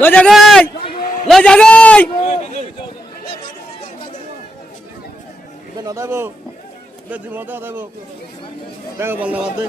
লো জাগাই লো জাগাই। নদাইব বেশি মতো নদাইব দেখো বল বাদ দে।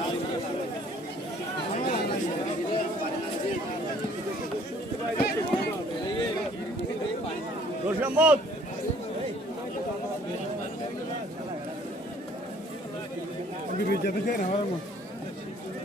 अभी रिजर्वेशन हमारा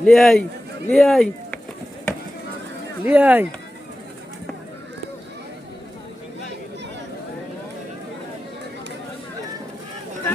Liai, liai, liai.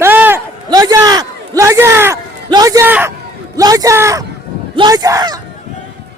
Bé, lôi ra, lôi ra, lôi ra, lôi ra, lôi ra,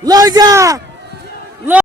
lôi ra.